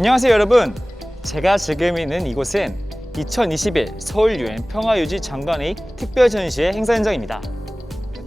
안녕하세요 여러분. 제가 지금 있는 이곳은 2021 서울 유엔 평화유지 장관회의 특별 전시회 행사 현장입니다.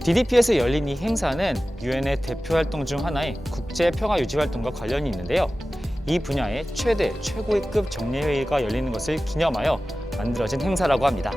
DDP에서 열린 이 행사는 유엔의 대표 활동 중 하나인 국제 평화 유지 활동과 관련이 있는데요. 이 분야의 최대 최고위급 정례회의가 열리는 것을 기념하여 만들어진 행사라고 합니다.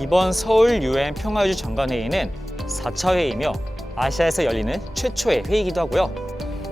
이번 서울 유엔 평화유지 장관회의는 4차 회의이며 아시아에서 열리는 최초의 회의이기도 하고요.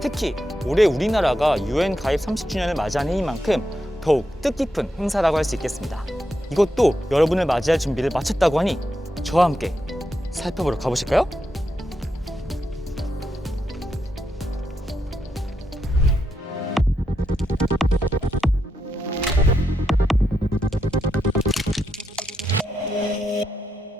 특히 올해 우리나라가 유엔 가입 30주년을 맞이한 해인 만큼 더욱 뜻깊은 행사라고 할 수 있겠습니다. 이것도 여러분을 맞이할 준비를 마쳤다고 하니 저와 함께 살펴보러 가보실까요?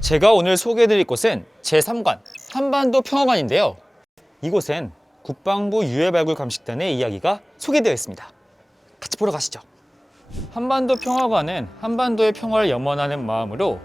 제가 오늘 소개해드릴 곳은 제3관 한반도 평화관인데요. 이곳엔 국방부 유해발굴 감식단의 이야기가 소개되어 있습니다. 같이 보러 가시죠. 한반도 평화관은 한반도의 평화를 염원하는 마음으로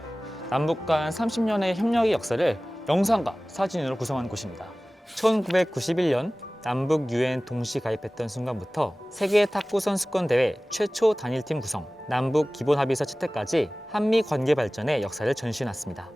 남북 간 30년의 협력의 역사를 영상과 사진으로 구성한 곳입니다. 1991년 남북 유엔 동시 가입했던 순간부터 세계 탁구 선수권 대회 최초 단일팀 구성, 남북 기본 합의서 채택까지 한미 관계 발전의 역사를 전시해놨습니다.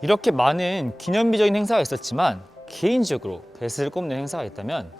이렇게 많은 기념비적인 행사가 있었지만 개인적으로 배스를 꼽는 행사가 있다면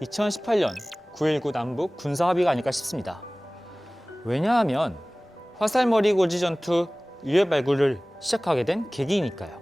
2018년 9.19 남북 군사 합의가 아닐까 싶습니다. 왜냐하면 화살머리 고지 전투 유해 발굴을 시작하게 된 계기니까요.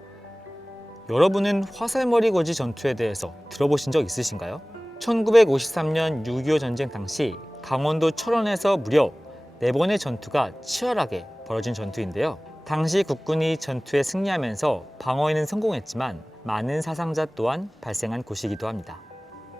여러분은 화살머리 고지 전투에 대해서 들어보신 적 있으신가요? 1953년 6.25 전쟁 당시 강원도 철원에서 무려 네 번의 전투가 치열하게 벌어진 전투인데요. 당시 국군이 전투에 승리하면서 방어에는 성공했지만 많은 사상자 또한 발생한 곳이기도 합니다.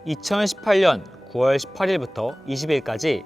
2018년 9월 18일부터 20일까지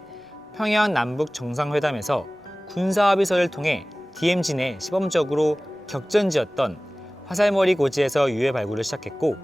평양 남북 정상회담에서 군사 합의서를 통해 DMZ 내 시범적으로 격전지였던 화살머리 고지에서 유해 발굴을 시작했고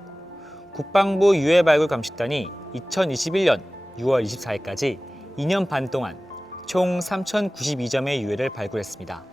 국방부 유해 발굴 감식단이 2021년 6월 24일까지 2년 반 동안 총 3,092점의 유해를 발굴했습니다.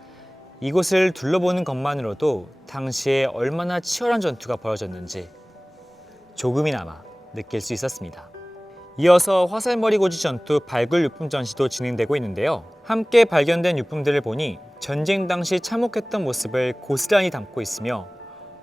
이곳을 둘러보는 것만으로도 당시에 얼마나 치열한 전투가 벌어졌는지 조금이나마 느낄 수 있었습니다. 이어서 화살머리 고지 전투 발굴 유품 전시도 진행되고 있는데요. 함께 발견된 유품들을 보니 전쟁 당시 참혹했던 모습을 고스란히 담고 있으며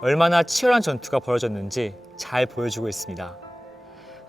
얼마나 치열한 전투가 벌어졌는지 잘 보여주고 있습니다.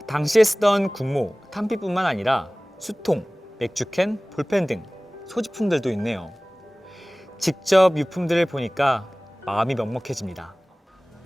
당시에 쓰던 군모, 탄피뿐만 아니라 수통, 맥주캔, 볼펜 등 소지품들도 있네요. 직접 유품들을 보니까 마음이 먹먹해집니다.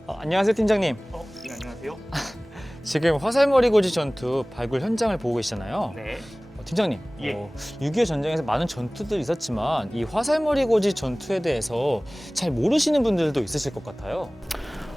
어, 안녕하세요 팀장님. 어, 네, 안녕하세요. 지금 화살머리 고지 전투 발굴 현장을 보고 계시잖아요. 네. 어, 팀장님, 예. 어, 6.25 전쟁에서 많은 전투들이 있었지만 이 화살머리 고지 전투에 대해서 잘 모르시는 분들도 있으실 것 같아요.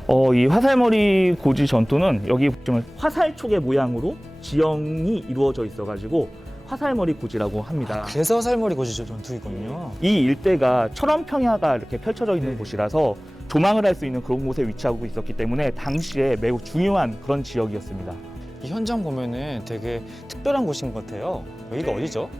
어, 이 화살머리 고지 전투는 여기 보시면 화살촉의 모양으로 지형이 이루어져 있어가지고 화살머리 고지라고 합니다. 그래서 화살머리 고지 전투이군요. 이 일대가 철원 평야가 이렇게 펼쳐져 있는 곳이라서 조망을 할 수 있는 그런 곳에 위치하고 있었기 때문에 당시에 매우 중요한 그런 지역이었습니다. 이 현장 보면은 되게 특별한 곳인 것 같아요. 여기가 네. 어디죠?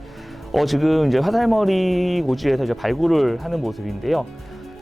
어, 지금 이제 화살머리 고지에서 이제 발굴을 하는 모습인데요.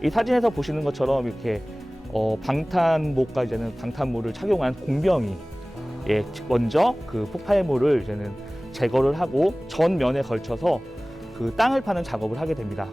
이 사진에서 보시는 것처럼 이렇게 어, 방탄복과 이제는 방탄모를 착용한 공병이 예, 먼저 그 폭발물을 이제는 제거를 하고 전면에 걸쳐서 그 땅을 파는 작업을 하게 됩니다.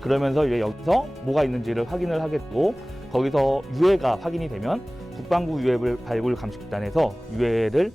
그러면서 이제 여기서 뭐가 있는지를 확인을 하게 되고 거기서 유해가 확인이 되면 국방부 유해 발굴 감식단에서 유해를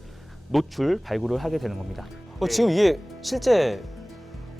노출 발굴을 하게 되는 겁니다. 어, 지금 이게 실제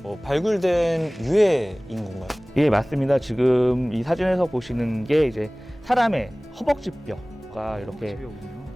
어, 발굴된 유해인 건가요? 예, 맞습니다. 지금 이 사진에서 보시는 게 이제 사람의 허벅지뼈가 이렇게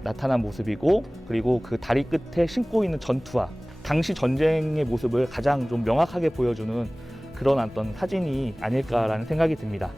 나타난 모습이고 그리고 그 다리 끝에 신고 있는 전투화 당시 전쟁의 모습을 가장 좀 명확하게 보여주는 그런 어떤 사진이 아닐까라는 생각이 듭니다.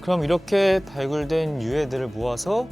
그럼 이렇게 발굴된 유해들을 모아서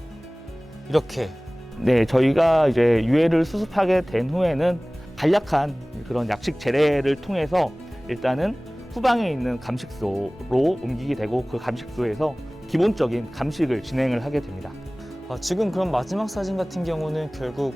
이렇게 네, 저희가 이제 유해를 수습하게 된 후에는 간략한 그런 약식 재래를 통해서 일단은 후방에 있는 감식소로 옮기게 되고 그 감식소에서 기본적인 감식을 진행을 하게 됩니다. 아, 지금 그럼 마지막 사진 같은 경우는 결국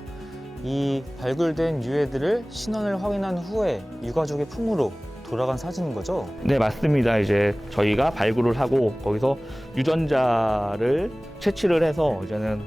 이 발굴된 유해들을 신원을 확인한 후에 유가족의 품으로 돌아간 사진인 거죠? 네, 맞습니다. 이제 저희가 발굴을 하고 거기서 유전자를 채취를 해서 이제는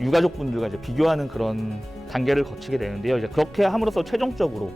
유가족분들과 이제 비교하는 그런 단계를 거치게 되는데요. 이제 그렇게 함으로써 최종적으로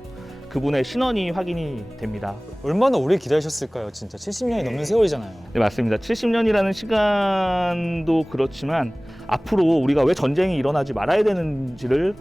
그분의 신원이 확인이 됩니다. 얼마나 오래 기다리셨을까요? 진짜 70년이 넘는 세월이잖아요. 네, 맞습니다. 70년이라는 시간도 그렇지만 앞으로 우리가 왜 전쟁이 일어나지 말아야 되는지를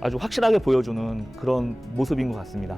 아주 확실하게 보여주는 그런 모습인 것 같습니다.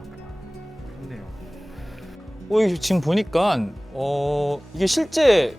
어, 지금 보니까 어, 이게 실제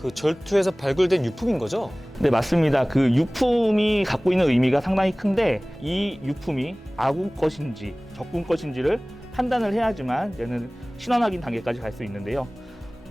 그 절투에서 발굴된 유품인 거죠? 네, 맞습니다. 그 유품이 갖고 있는 의미가 상당히 큰데 이 유품이 아군 것인지 적군 것인지를 판단을 해야지만 얘는 신원 확인 단계까지 갈 수 있는데요.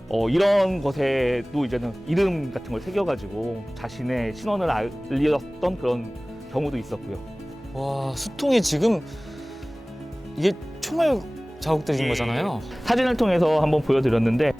어, 이런 것에도 이제는 이름 같은 걸 새겨가지고 자신의 신원을 알렸던 그런 경우도 있었고요. 와 수통이 지금 이게 총알 자국들인 예. 거잖아요. 사진을 통해서 한번 보여드렸는데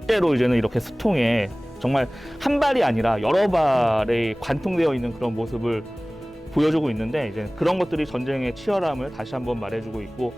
실제로 이제는 이렇게 수통에 정말 한 발이 아니라 여러 발이 관통되어 있는 그런 모습을 보여주고 있는데 이제 그런 것들이 전쟁의 치열함을 다시 한번 말해주고 있고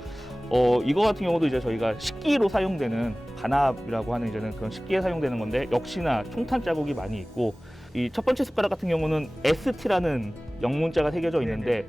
어 이거 같은 경우도 이제 저희가 식기로 사용되는 반합이라고 하는 이제는 그런 식기에 사용되는 건데 역시나 총탄 자국이 많이 있고 이 첫 번째 숟가락 같은 경우는 ST라는 영문자가 새겨져 있는데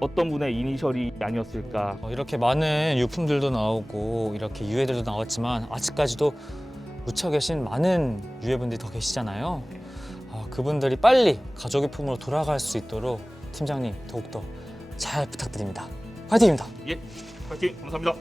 어떤 분의 이니셜이 아니었을까 어, 이렇게 많은 유품들도 나오고 이렇게 유해들도 나왔지만 아직까지도 묻혀 계신 많은 유해분들이 더 계시잖아요. 아, 그분들이 빨리 가족의 품으로 돌아갈 수 있도록 팀장님 더욱더 잘 부탁드립니다. 화이팅입니다. 예, 파이팅 감사합니다.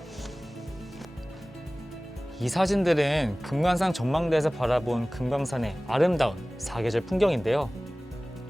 이 사진들은 금강산 전망대에서 바라본 금강산의 아름다운 사계절 풍경인데요.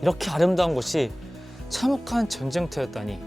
이렇게 아름다운 곳이 참혹한 전쟁터였다니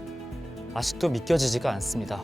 아직도 믿겨지지가 않습니다.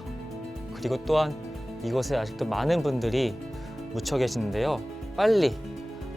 그리고 또한 이곳에 아직도 많은 분들이 묻혀 계시는데요. 빨리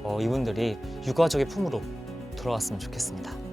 어, 이분들이 유가족의 품으로 돌아왔으면 좋겠습니다.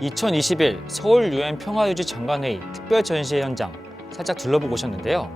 2021 서울 유엔 평화유지 장관회의 특별 전시회 현장 살짝 둘러보고 오셨는데요.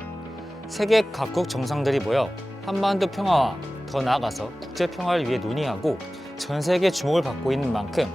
세계 각국 정상들이 모여 한반도 평화와 더 나아가서 국제 평화를 위해 논의하고 전 세계 주목을 받고 있는 만큼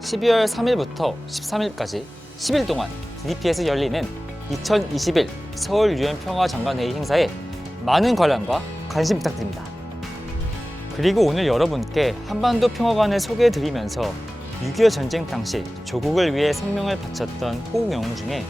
12월 3일부터 13일까지 10일 동안 DDP에서 열리는 2021 서울 유엔 평화 장관회의 행사에 많은 관람과 관심 부탁드립니다. 그리고 오늘 여러분께 한반도 평화관을 소개해 드리면서 6.25 전쟁 당시 조국을 위해 생명을 바쳤던 호국 영웅 중에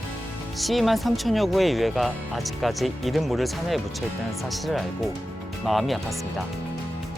12만 3천여 구의 유해가 아직까지 이름 모를 산에 묻혀 있다는 사실을 알고 마음이 아팠습니다.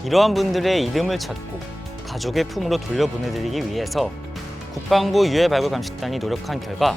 이러한 분들의 이름을 찾고 가족의 품으로 돌려보내드리기 위해서 국방부 유해 발굴 감식단이 노력한 결과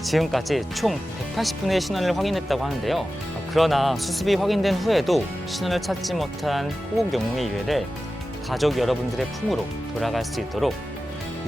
지금까지 총 180분의 신원을 확인했다고 하는데요. 그러나 수습이 확인된 후에도 신원을 찾지 못한 호국 영웅의 유해를 가족 여러분들의 품으로 돌아갈 수 있도록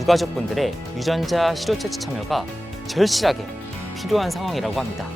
유가족분들의 유전자 시료 채취 참여가 절실하게 필요한 상황이라고 합니다.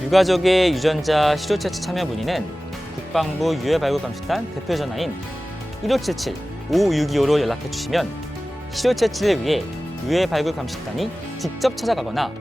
유가족의 유전자 시료 채취 참여 문의는 국방부 유해 발굴 감식단 대표 전화인 1577 5625로 연락해 주시면 시료 채취를 위해 유해 발굴 감식단이 직접 찾아가거나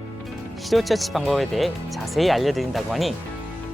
시료 채취 방법에 대해 자세히 알려드린다고 하니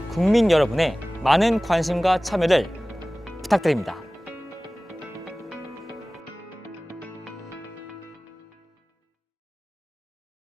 국민 여러분의 많은 관심과 참여를 부탁드립니다.